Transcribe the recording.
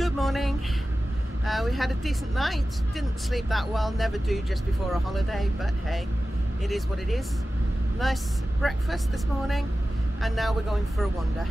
Good morning. Uh, we had a decent night. Didn't sleep that well, never do just before a holiday, but hey, it is what it is. Nice breakfast this morning, and now we're going for a wander.